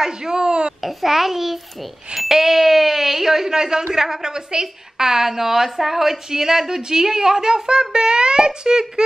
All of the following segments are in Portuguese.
a Ju. Eu sou a Alice. E hoje nós vamos gravar pra vocês a nossa rotina do dia em ordem alfabética.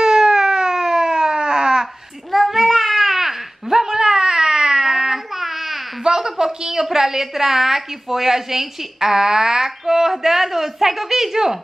Vamos lá! Vamos lá! Vamos lá! Volta um pouquinho pra letra A, que foi a gente acordando. Segue o vídeo.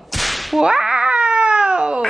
Uau!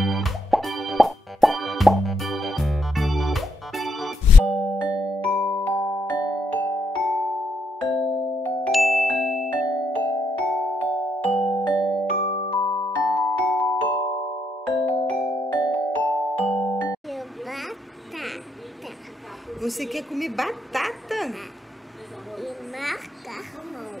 Você quer comer batata? E macarrão.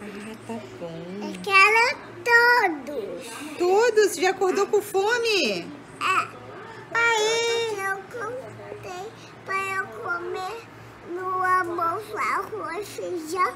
Ah, tá bom. Eu quero todos. Todos? Já acordou com fome? É. Aê! Eu contei para eu comer no almoço arroz, feijão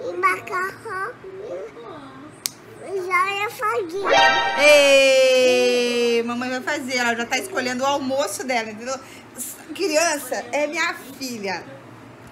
e macarrão e feijão e farinha. Ei, mamãe vai fazer, ela já tá escolhendo o almoço dela, entendeu? Criança é minha filha.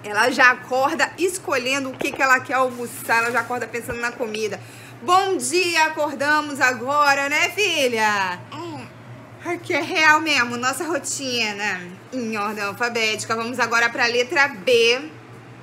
Ela já acorda escolhendo o que, que ela quer almoçar, ela já acorda pensando na comida. Bom dia, acordamos agora, né, filha? É. Aqui é real mesmo, nossa rotina em ordem alfabética. Vamos agora para a letra B.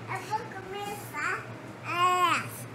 Eu vou começar essa,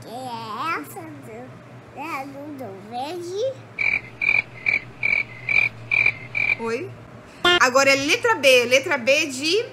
que é essa do, da do, do verde. Oi? Agora é letra B. Letra B de.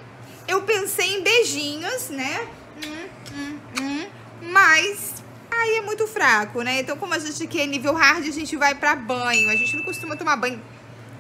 Eu pensei em beijinhos, né? Hum, hum, hum. Mas. Aí é muito fraco, né? Então, como a gente aqui é nível hard, a gente vai pra banho. A gente não costuma tomar banho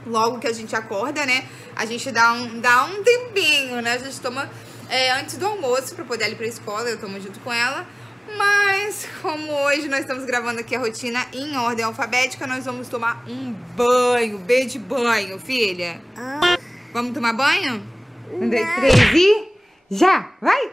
logo que a gente acorda, né? A gente dá um, dá um tempinho, né? A gente toma é, antes do almoço pra poder ir pra escola. Eu tomo junto com ela. Mas, como hoje nós estamos gravando aqui a rotina em ordem alfabética, nós vamos tomar um banho. B de banho, filha. Ah, Vamos tomar banho? Um, dois, três e... Já! Vai!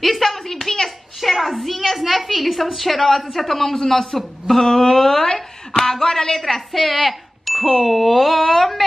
Estamos limpinhas, cheirosinhas, né, filha? Estamos cheirosas, já tomamos o nosso banho. Agora a letra C é comer.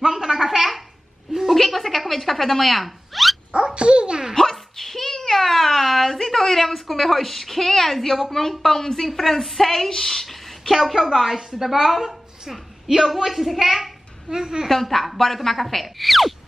Vamos tomar café? O que, que você quer comer de café da manhã? Oquinha. Rosquinhas! Então iremos comer rosquinhas e eu vou comer um pãozinho francês, que é o que eu gosto, tá bom? E iogurte, você quer? Uhum. Então tá, bora tomar café.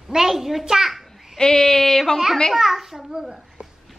Beijo, tchau. E vamos comer? Eu posso,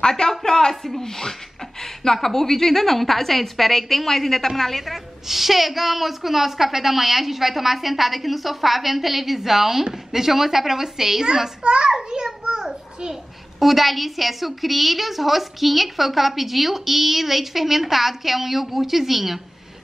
Até o próximo. Não acabou o vídeo ainda não, tá, gente? Espera aí que tem mais, ainda estamos na letra. Chegamos com o nosso café da manhã. A gente vai tomar sentada aqui no sofá vendo televisão. Deixa eu mostrar pra vocês. O, nosso... Pode, o da Alice é sucrilhos, rosquinha, que foi o que ela pediu, e leite fermentado, que é um iogurtezinho.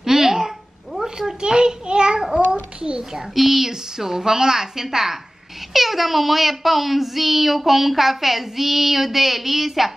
Hum, O suquinho é oquinha. isso. Vamos lá, sentar. E o da mamãe é pãozinho com um cafezinho, delícia.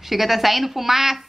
Chega, tá saindo fumaça.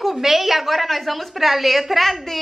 Comer e agora nós vamos para a letra D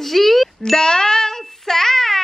de dançar.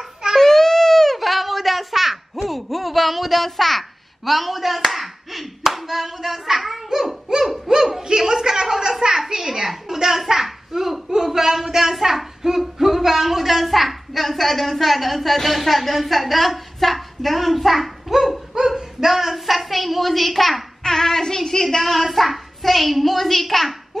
E. Uh, vamos dançar. Uh, uh, vamos dançar. Vamos dançar. Hum, hum, vamos dançar. Uh, uh, uh. Que música nós vamos dançar, filha? Vamos dançar. Uh, uh, vamos dançar. Uh, uh, vamos dançar. Dança, dança, dança, dança, dança, dança, dança. Uh, uh, dança sem música. A gente dança sem música. Uh,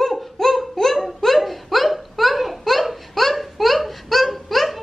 uh, uh, uh, uh, uh, uh, uh, uh, uh, uh.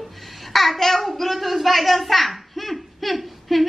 Até o Brutus vai dançar. Hum, hum, hum,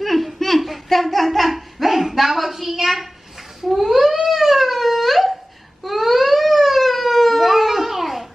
hum, hum. Tá, tá, tá. Vem, dá uma voltinha. Uh, uh.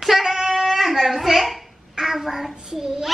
Tcharam! Agora você. A voltinha.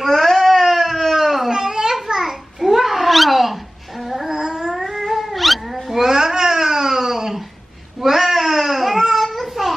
Uou! Levanta. Uau! Ah. Uou! Uou! Agora é você.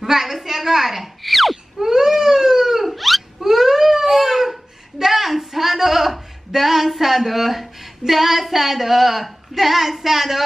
Vai você agora. Uh! Uh! Dançando, dançando, dançando, dançando.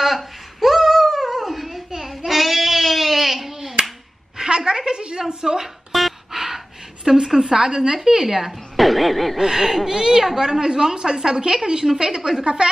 Uh! É. Agora que a gente dançou, estamos cansadas, né, filha? E agora nós vamos fazer, sabe o que que a gente não fez depois do café?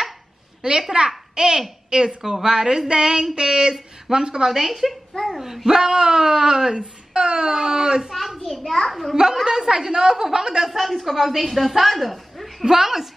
Letra E, escovar os dentes. Vamos escovar o dente? Vamos. Vamos! Vamos! Dançar de novo? Vamos dançar de novo? Vamos dançando, escovar os dentes dançando? Vamos?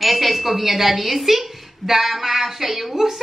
Essa é a escovinha da Alice, da Marcha e o Urso.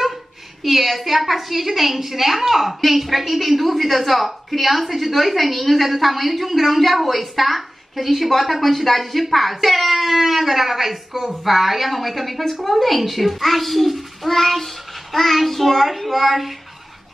E essa é a pastinha de dente, né, amor? Gente, pra quem tem dúvidas, ó, criança de dois aninhos é do tamanho de um grão de arroz, tá? Que a gente bota a quantidade de pasta. Tcharam! Agora ela vai escovar e a mamãe também vai escovar o dente. Wash, wash, wash. Wash, wash, wash,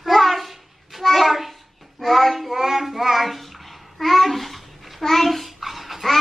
wash, wash, wash, wash. Wash, wash,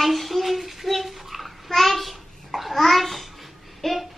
wash, wash, wash,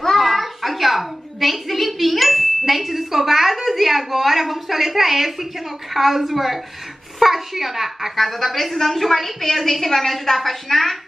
Ó, aqui, ó. Dentes limpinhas, dentes escovados. E agora vamos pra letra F, que no caso é faxina. A casa tá precisando de uma limpeza, hein? Você vai me ajudar a faxinar?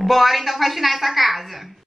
Bora então faxinar essa casa.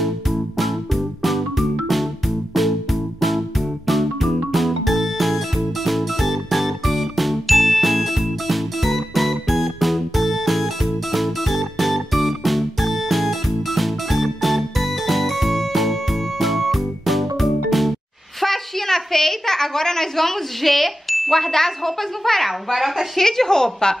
G guardar as roupas no varal. O varal tá cheio de roupa.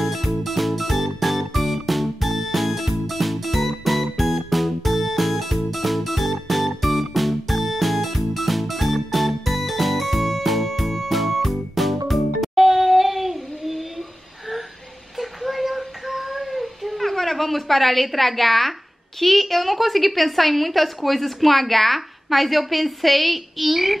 Para a letra H, que eu não consegui pensar em muitas coisas com H, mas eu pensei em,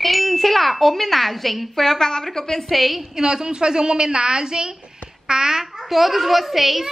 em, sei lá, homenagem. Foi a palavra que eu pensei e nós vamos fazer uma homenagem a todos vocês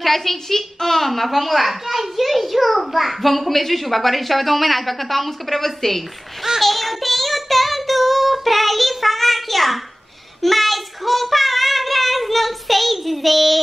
que a gente ama. Vamos lá. É jujuba. Vamos comer jujuba. Agora a gente vai fazer uma homenagem, vai cantar uma música pra vocês. Eu tenho tanto pra lhe falar aqui, ó. Mas com palavras não sei dizer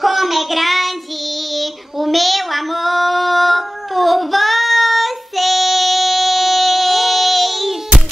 como é grande o meu amor por vocês.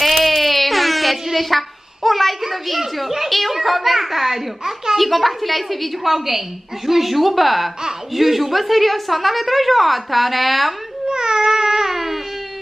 Ei, não esquece de deixar o like no vídeo e um comentário. E compartilhar esse vídeo com alguém. Jujuba? Jujuba seria só na letra J, né?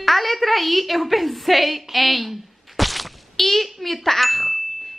A letra I eu pensei em imitar.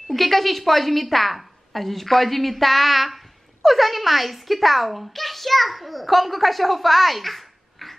O que, que a gente pode imitar? A gente pode imitar os animais. Que tal? Cachorro. Como que o cachorro faz?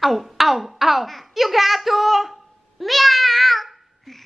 Au, au, au. E o gato? Miau.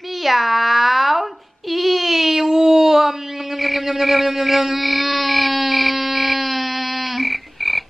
Miau. E o.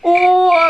O.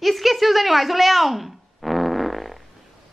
Esqueci os animais. O leão.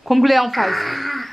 Como que o leão faz?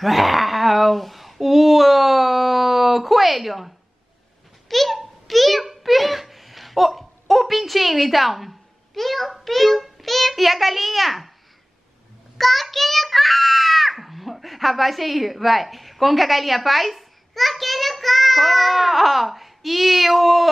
Uau. O coelho. Piu, piu, Pi- O, o pintinho, então. piu, piu, piu. E a galinha? Coqueiro, Abaixa aí, vai. Como que a galinha faz? coqueiro, Ó, e o.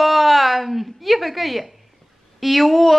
Ih, vai cair. E o.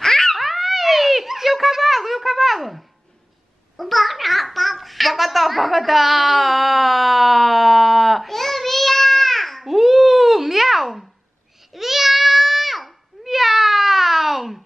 Ai! E o cavalo? E o cavalo? o. Bocotó, bocotó! E o miau. Uh, miau! Miau. Miau!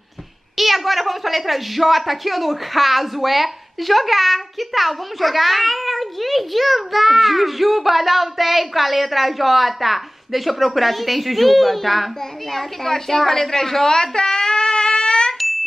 E agora vamos pra letra J, que no caso é jogar. Que tal? Vamos jogar? Jujuba. Jujuba não tem com a letra J. Deixa eu procurar se tem Jujuba, tá? O que eu achei com a letra J?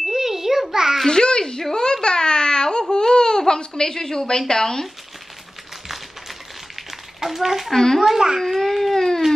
Jujuba. Jujuba! Uhul! Vamos comer Jujuba, então. Eu vou segurar. Hum.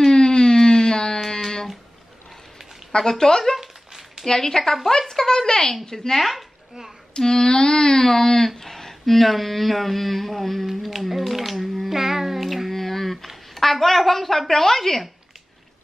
Tá gostoso? E a gente acabou de escovar os dentes, né? Hum. Nham, nham, nham. Agora vamos sabe pra onde?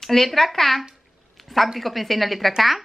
Letra K. Sabe o que que eu pensei na letra K?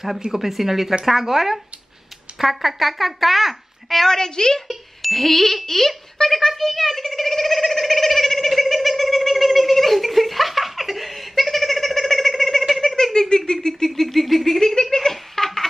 Sabe o que, que eu pensei na letra K agora? KKKKK. É hora de rir e fazer cosquinha.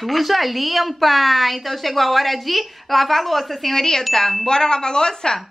Suja, limpa. Então chegou a hora de lavar a louça, senhorita. Bora lavar a louça?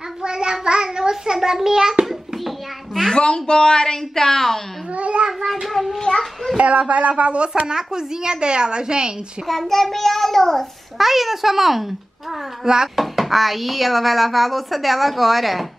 Eu vou lavar a louça na minha cozinha, tá? Vambora, Eu então. vou lavar na minha cozinha. Ela vai lavar a louça na cozinha dela, gente. Cadê minha louça? Aí, na sua mão. Ah, Lá. Aí, ela vai lavar a louça dela agora.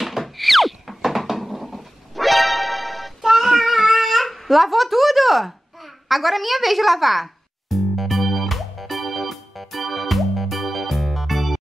Lavou tudo? Agora é minha vez de lavar.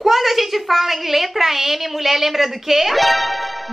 Quando a gente fala em letra M, mulher lembra do quê?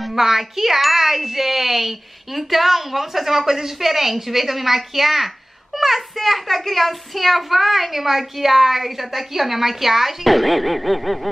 Maquiagem. Então, vamos fazer uma coisa diferente. Em vez de eu me maquiar, uma certa criancinha vai me maquiar. Já tá aqui, ó, minha maquiagem.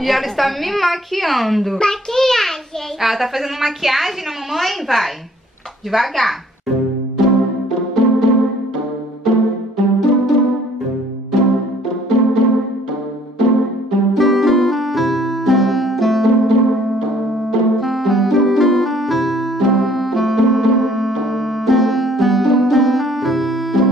E ela está me maquiando. Maquiagem. Ela tá fazendo maquiagem na mamãe? Vai. Devagar.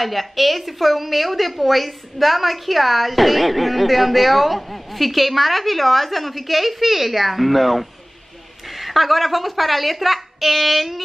Olha, esse foi o meu depois da maquiagem, entendeu? Fiquei maravilhosa, não fiquei, filha? Não. Agora vamos para a letra N,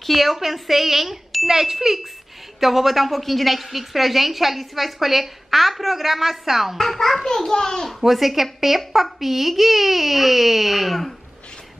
que eu pensei em Netflix. Então eu vou botar um pouquinho de Netflix pra gente e a Alice vai escolher a programação. Papai, Você quer Peppa Pig?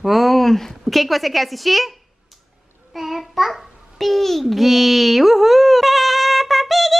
Oh, O que, que você quer assistir? Peppa Pig. Gui, uhul! Peppa Pig!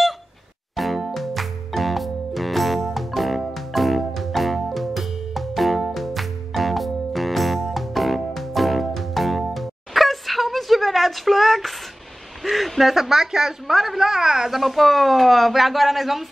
Cansamos de ver Netflix nessa maquiagem maravilhosa, meu povo! E agora nós vamos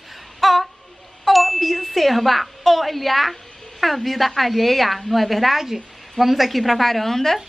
observar, olhar a vida alheia, não é verdade? Vamos aqui pra varanda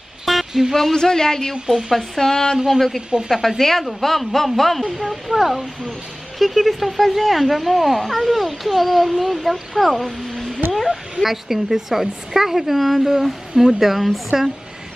e vamos olhar ali o povo passando, vamos ver o que, que o povo tá fazendo? Vamos, vamos, vamos! Do povo. O que, que eles estão fazendo, amor? Ali, querendo do povo, viu? Acho que tem um pessoal descarregando, mudança.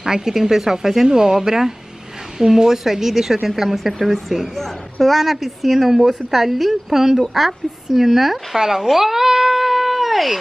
Aqui tem um pessoal fazendo obra. O moço ali, deixa eu tentar mostrar pra vocês. Lá na piscina, o moço tá limpando a piscina. Fala, oi! Oi,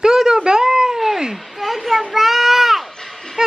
Tudo bem? tudo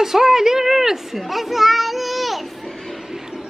sou a Alice. A Alice.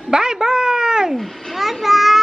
Bye, bye! Bye, bye.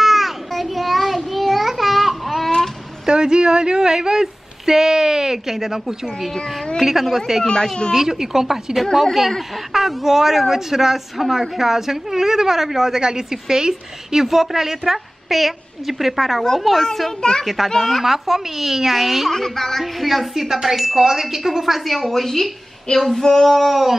Tô de olho em você. Tô de olho em você que ainda não curtiu o vídeo. Clica no gostei aqui embaixo do vídeo e compartilha com alguém. Agora eu vou tirar essa maquiagem linda e maravilhosa que a Alice fez e vou pra letra P de preparar o almoço, porque tá dando uma fominha, hein? Levar a criancita pra escola e o que, que eu vou fazer hoje? Eu vou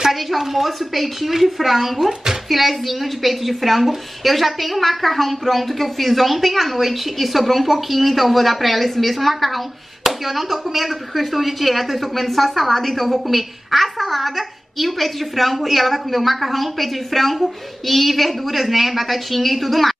fazer de almoço peitinho de frango, filezinho de peito de frango. Eu já tenho macarrão pronto que eu fiz ontem à noite e sobrou um pouquinho, então eu vou dar pra ela esse mesmo macarrão. Porque eu não tô comendo, porque eu estou de dieta, eu estou comendo só salada, então eu vou comer a salada e o peito de frango. E ela vai comer o macarrão, peito de frango e verduras, né, batatinha e tudo mais.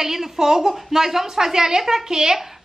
Ali no fogo, nós vamos fazer a letra Q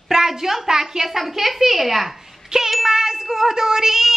pra adiantar que é, sabe o que, filha? Queimar as gordurinhas!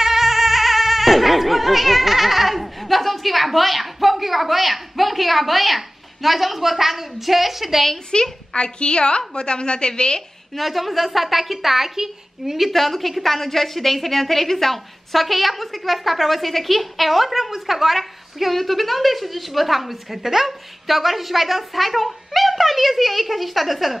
As gordurinhas! Nós vamos queimar a banha! Vamos queimar a banha! Vamos queimar a banha! Nós vamos botar no Just Dance, aqui ó, botamos na TV nós vamos dançar tac-tac, imitando o que que tá no Just Dance ali na televisão. Só que aí a música que vai ficar pra vocês aqui é outra música agora, porque o YouTube não deixa de te botar música, entendeu? Então agora a gente vai dançar, então mentalizem aí que a gente tá dançando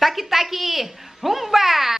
tac-tac, rumba!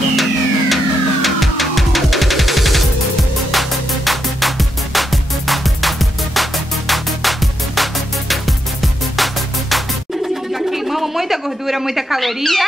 Já queimamos muita gordura, muita caloria.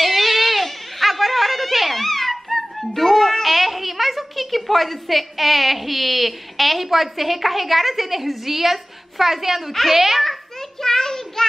E agora é hora do quê? Do R. Mas o que, que pode ser R? R pode ser recarregar as energias, fazendo o quê?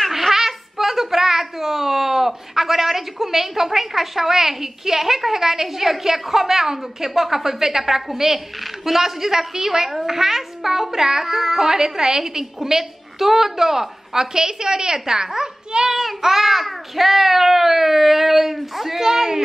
Raspando o prato. Agora é hora de comer, então pra encaixar o R, que é recarregar a energia, que é comendo, que boca foi feita pra comer, o nosso desafio é raspar o prato com a letra R, tem que comer tudo. Ok, senhorita? Ok. Ok, sim.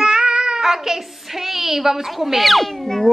Ok, sim, vamos comer. Uou,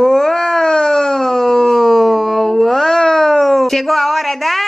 uou. Chegou a hora da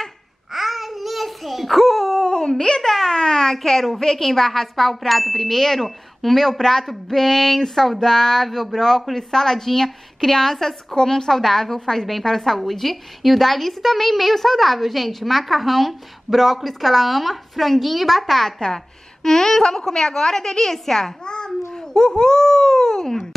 Quero ver quem vai raspar o prato primeiro. O meu prato bem saudável, brócolis, saladinha. Crianças comam saudável, faz bem para a saúde. E o da Alice também meio saudável, gente. Macarrão, brócolis que ela ama, franguinho e batata. Hum, vamos comer agora, delícia? Vamos. Uhul!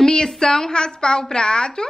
Missão raspar o prato.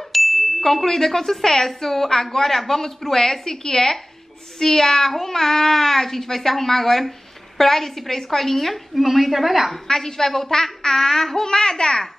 Concluída com sucesso. Agora vamos pro S, que é se arrumar. A gente vai se arrumar agora pra Alice ir pra escolinha e mamãe trabalhar. A gente vai voltar arrumada.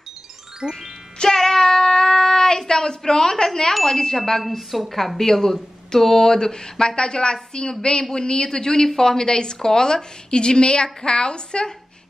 Tcharam! Estamos prontas, né, amor? Alice já bagunçou o cabelo todo. Vai estar de lacinho bem bonito, de uniforme da escola e de meia calça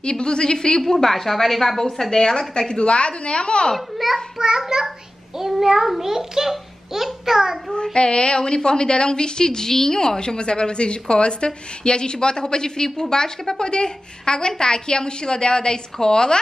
e blusa de frio por baixo. Ela vai levar a bolsa dela, que tá aqui do lado, né, amor? Meu pano e meu Mickey e todos. É, o uniforme dela é um vestidinho, ó. Deixa eu mostrar pra vocês de costa. E a gente bota roupa de frio por baixo, que é pra poder aguentar. Aqui é a mochila dela da escola.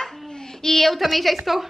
E eu também já estou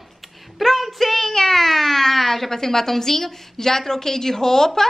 prontinha! Já passei um batonzinho, já troquei de roupa.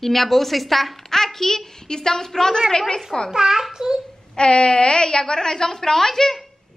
E minha bolsa está aqui. Estamos prontas pra ir pra escola. Tá aqui. É, e agora nós vamos pra onde?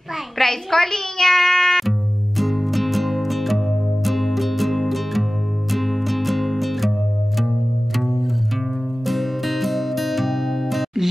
Vai. Pra escolinha!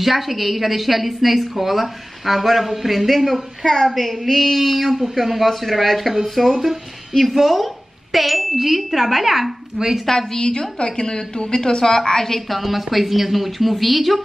Já cheguei, já deixei a Alice na escola. Agora vou prender meu cabelinho, porque eu não gosto de trabalhar de cabelo solto. E vou ter de trabalhar. Vou editar vídeo, tô aqui no YouTube, tô só ajeitando umas coisinhas no último vídeo.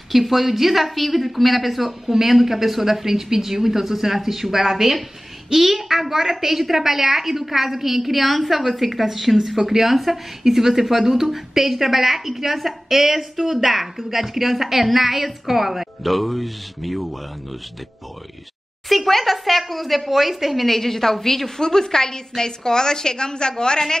Que foi o desafio de comer na pessoa, comendo o que a pessoa da frente pediu. Então, se você não assistiu, vai lá ver. E agora tem de trabalhar, e no caso, quem é criança, você que tá assistindo se for criança, e se você for adulto, tem de trabalhar e criança estudar. Que o lugar de criança é na escola. Dois mil anos depois. 50 séculos depois, terminei de editar o vídeo, fui buscar a Alice na escola, chegamos agora, né,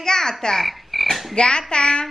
gata? Gata!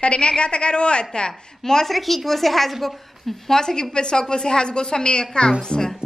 Cadê minha gata, garota? Mostra aqui que você rasgou... Mostra aqui pro pessoal que você rasgou sua meia calça.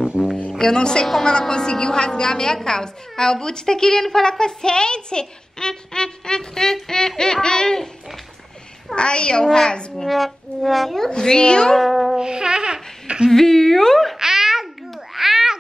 Eu não sei como ela conseguiu rasgar a meia calça. Ah, o Butch tá querendo falar com a gente. Aí, ó, o rasgo. Viu? Viu?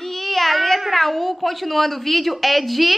E a letra U, continuando o vídeo, é de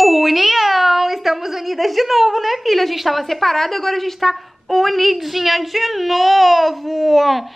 união. Estamos unidas de novo, né, filha? A gente tava separada, agora a gente tá unidinha de novo.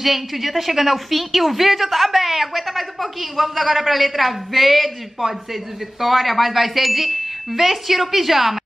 Gente, o dia tá chegando ao fim e o vídeo também. Aguenta mais um pouquinho. Vamos agora pra letra V, de, pode ser de vitória, mas vai ser de vestir o pijama.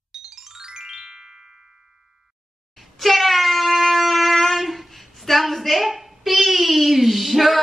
Tcharam! Estamos de pijama!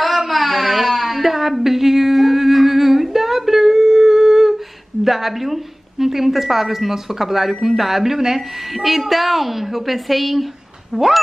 W, W, W. Não tem muitas palavras no nosso vocabulário com W, né? Então, eu pensei em uau!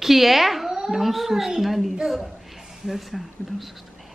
Que é dar um susto na Alice. Olha só, dar um susto nela.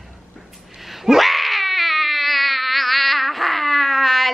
Uau!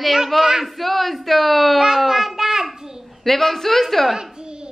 Levou um susto! Levou um susto?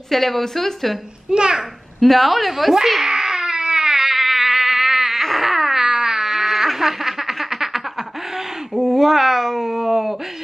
Você levou um susto? Não. Não, levou sim. Uau!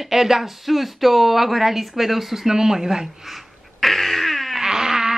É dar susto. Agora a Alice que vai dar um susto na mamãe, vai.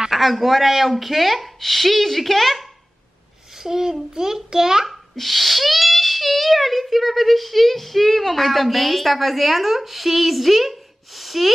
Agora é o quê? X de quê? Se de que? Xixi! Alice vai fazer xixi. Mamãe Alguém? também está fazendo X de xixi.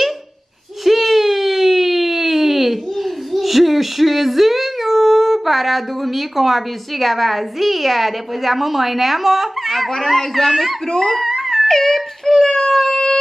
Xixizinho para dormir com a bexiga vazia. Depois é a mamãe, né, amor? Agora nós vamos pro.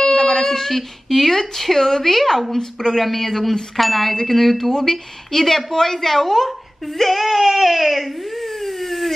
Vamos agora assistir YouTube, alguns programinhas, alguns canais aqui no YouTube. E depois é o Z.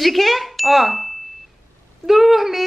De quê? Ó. Dormir.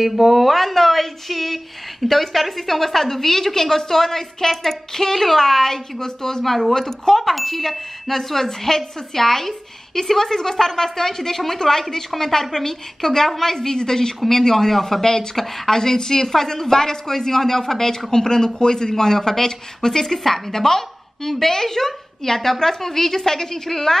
Boa noite. Então espero que vocês tenham gostado do vídeo. Quem gostou, não esquece daquele like gostoso, maroto. Compartilha nas suas redes sociais. E se vocês gostaram bastante, deixa muito like, deixa comentário pra mim, que eu gravo mais vídeos da gente comendo em ordem alfabética, a gente fazendo várias coisas em ordem alfabética, comprando coisas em ordem alfabética. Vocês que sabem, tá bom? Um beijo e até o próximo vídeo. Segue a gente lá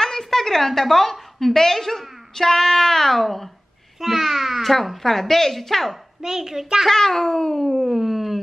no Instagram, tá bom? Um beijo, tchau! Tchau. Tchau, fala beijo, tchau! Beijo, tchau. Tchau!